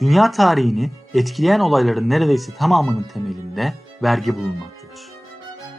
dünya tarihini etkileyen olayların neredeyse tamamının temelinde vergi bulunmaktadır.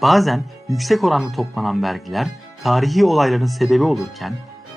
Bazen yüksek oranda toplanan vergiler tarihi olayların sebebi olurken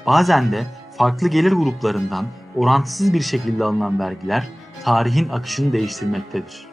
bazen de farklı gelir gruplarından orantısız bir şekilde alınan vergiler tarihin akışını değiştirmektedir.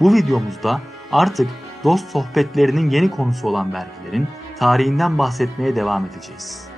Bu videomuzda artık dost sohbetlerinin yeni konusu olan vergilerin tarihinden bahsetmeye devam edeceğiz.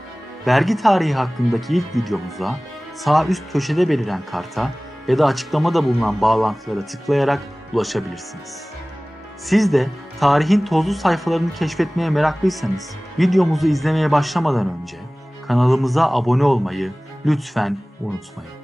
Vergi tarihi hakkındaki ilk videomuza sağ üst köşede beliren karta ya da açıklamada bulunan bağlantılara tıklayarak ulaşabilirsiniz. Siz de tarihin tozlu sayfalarını keşfetmeye meraklıysanız videomuzu izlemeye başlamadan önce kanalımıza abone olmayı lütfen unutmayın.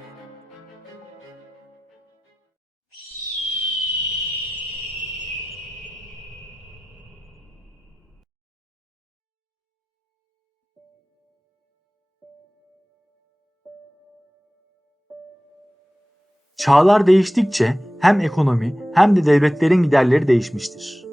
Çağlar değiştikçe hem ekonomi hem de devletlerin giderleri değişmiştir.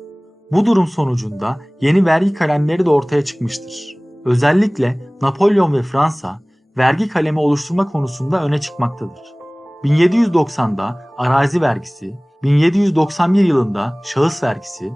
Bu durum sonucunda yeni vergi kalemleri de ortaya çıkmıştır. Özellikle Napolyon ve Fransa vergi kalemi oluşturma konusunda öne çıkmaktadır. 1790'da arazi vergisi, 1791 yılında şahıs vergisi,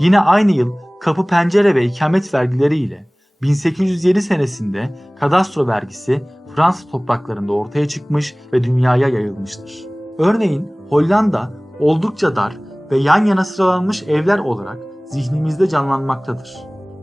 yine aynı yıl kapı pencere ve ikamet vergileri ile 1807 senesinde kadastro vergisi Fransa topraklarında ortaya çıkmış ve dünyaya yayılmıştır. Örneğin Hollanda oldukça dar ve yan yana sıralanmış evler olarak zihnimizde canlanmaktadır.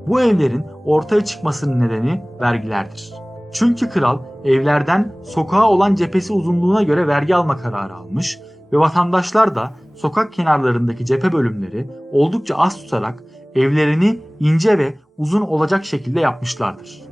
Bu evlerin ortaya çıkmasının nedeni vergilerdir. Çünkü kral evlerden sokağa olan cephesi uzunluğuna göre vergi alma kararı almış ve vatandaşlar da sokak kenarlarındaki cephe bölümleri oldukça az tutarak evlerini ince ve uzun olacak şekilde yapmışlardır.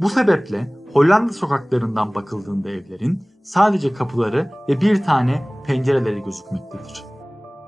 Bu sebeple Hollanda sokaklarından bakıldığında evlerin sadece kapıları ve bir tane pencereleri gözükmektedir.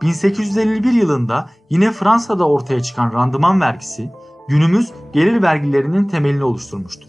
1851 yılında yine Fransa'da ortaya çıkan randıman vergisi günümüz gelir vergilerinin temelini oluşturmuştur.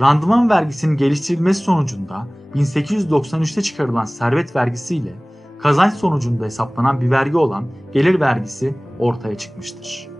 Randıman vergisinin geliştirilmesi sonucunda 1893'te çıkarılan servet vergisi ile kazanç sonucunda hesaplanan bir vergi olan gelir vergisi ortaya çıkmıştır.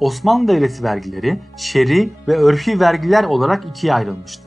Osmanlı Devleti vergileri şer'i ve örfi vergiler olarak ikiye ayrılmıştı.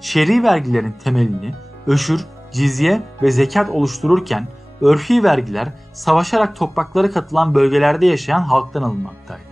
Şer'i vergilerin temelini öşür, cizye ve zekat oluştururken örfi vergiler savaşarak topraklara katılan bölgelerde yaşayan halktan alınmaktaydı.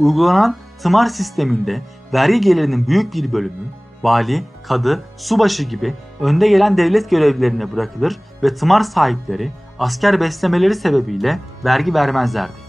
Uygulanan tımar sisteminde vergi gelirinin büyük bir bölümü vali, kadı, subaşı gibi önde gelen devlet görevlilerine bırakılır ve tımar sahipleri asker beslemeleri sebebiyle vergi vermezlerdi.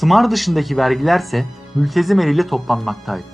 Tımar dışındaki vergilerse mültezim eliyle toplanmaktaydı.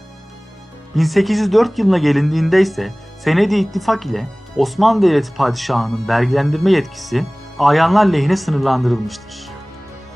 1804 yılına gelindiğinde ise Senedi İttifak ile Osmanlı Devleti Padişahı'nın vergilendirme yetkisi ayanlar lehine sınırlandırılmıştır.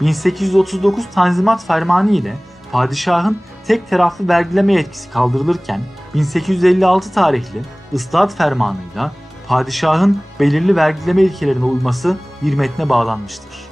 1839 Tanzimat Fermanı ile padişahın tek taraflı vergileme yetkisi kaldırılırken 1856 tarihli Islahat Fermanı'yla padişahın belirli vergileme ilkelerine uyması bir metne bağlanmıştır.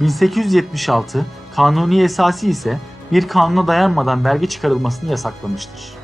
1876 Kanuni esası ise bir kanuna dayanmadan vergi çıkarılmasını yasaklamıştır.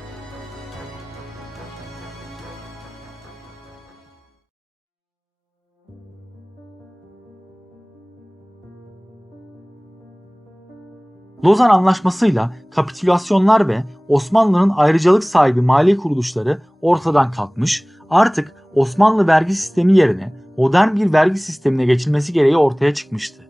Lozan Anlaşması'yla kapitülasyonlar ve Osmanlı'nın ayrıcalık sahibi mali kuruluşları ortadan kalkmış, artık Osmanlı vergi sistemi yerine modern bir vergi sistemine geçilmesi gereği ortaya çıkmıştı.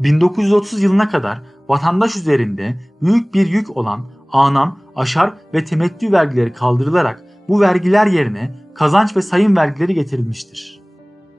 1930 yılına kadar vatandaş üzerinde büyük bir yük olan anam, aşar ve temettü vergileri kaldırılarak bu vergiler yerine kazanç ve sayım vergileri getirilmiştir.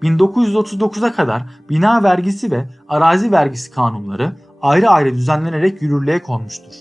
1939'a kadar bina vergisi ve arazi vergisi kanunları ayrı ayrı düzenlenerek yürürlüğe konmuştur.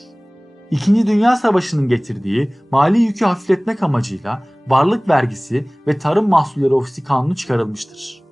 İkinci Dünya Savaşı'nın getirdiği mali yükü hafifletmek amacıyla varlık vergisi ve tarım mahsulleri ofisi kanunu çıkarılmıştır.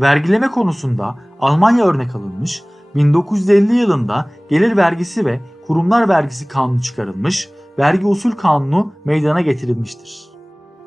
Vergileme konusunda Almanya örnek alınmış, 1950 yılında gelir vergisi ve kurumlar vergisi kanunu çıkarılmış, vergi usul kanunu meydana getirilmiştir.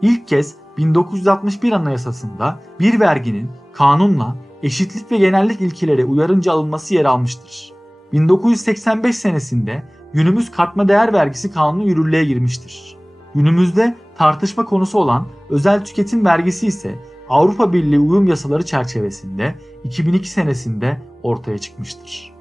İlk kez 1961 Anayasası'nda bir verginin kanunla eşitlik ve genellik ilkeleri uyarınca alınması yer almıştır. 1985 senesinde günümüz katma değer vergisi kanunu yürürlüğe girmiştir. Günümüzde tartışma konusu olan özel tüketim vergisi ise Avrupa Birliği uyum yasaları çerçevesinde 2002 senesinde ortaya çıkmıştır.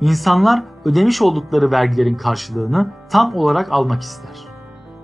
İnsanlar ödemiş oldukları vergilerin karşılığını tam olarak almak ister.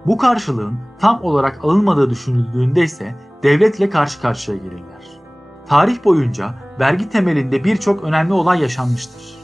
Bu karşılığın tam olarak alınmadığı düşünüldüğünde ise devletle karşı karşıya gelirler. Tarih boyunca vergi temelinde birçok önemli olay yaşanmıştır.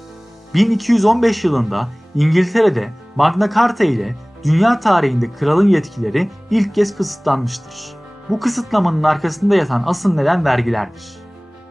1215 yılında İngiltere'de Magna Carta ile dünya tarihinde kralın yetkileri ilk kez kısıtlanmıştır. Bu kısıtlamanın arkasında yatan asıl neden vergilerdir.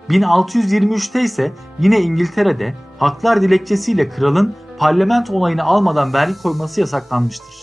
1623'te ise yine İngiltere'de haklar dilekçesiyle kralın parlamento onayını almadan vergi koyması yasaklanmıştır.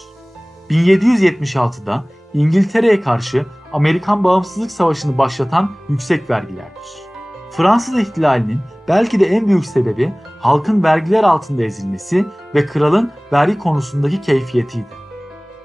1776'da İngiltere'ye karşı Amerikan Bağımsızlık Savaşı'nı başlatan yüksek vergilerdir. Fransız ihtilalinin belki de en büyük sebebi halkın vergiler altında ezilmesi ve kralın vergi konusundaki keyfiyetiydi.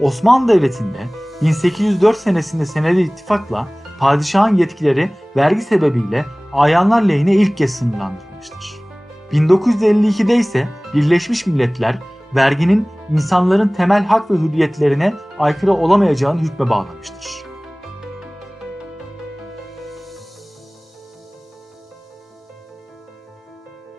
Osmanlı Devleti'nde 1804 senesinde senedi ittifakla padişahın yetkileri vergi sebebiyle ayanlar lehine ilk kez sınırlandırılmıştır. 1952'de ise Birleşmiş Milletler verginin insanların temel hak ve hürriyetlerine aykırı olamayacağını hükme bağlamıştır.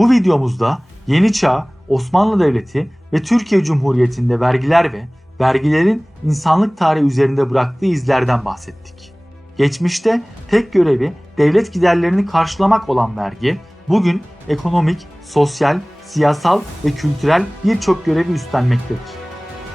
Bu videomuzda Yeni Çağ, Osmanlı Devleti ve Türkiye Cumhuriyeti'nde vergiler ve vergilerin insanlık tarihi üzerinde bıraktığı izlerden bahsettik. Geçmişte tek görevi devlet giderlerini karşılamak olan vergi, bugün ekonomik, sosyal, siyasal ve kültürel birçok görevi üstlenmektedir.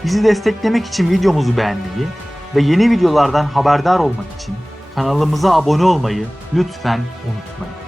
Bizi desteklemek için videomuzu beğenmeyi ve yeni videolardan haberdar olmak için kanalımıza abone olmayı lütfen unutmayın.